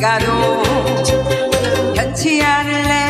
가로. 변치 않을래?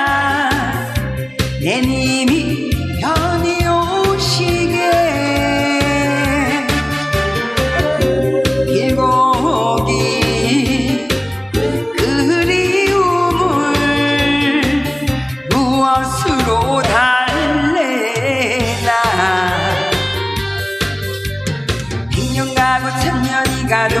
लगा दो।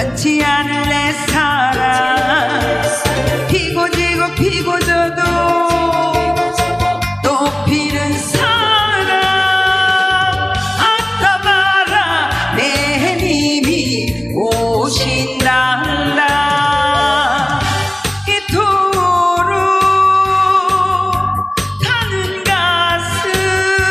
अच्छी आने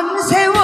밤새워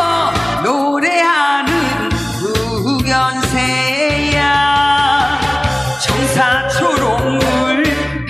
노래하는 구견새야. 청사초롱을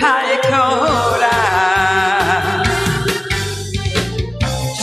밝혀라.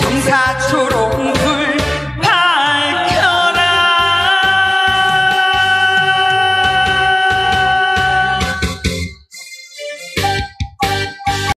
청사초롱 물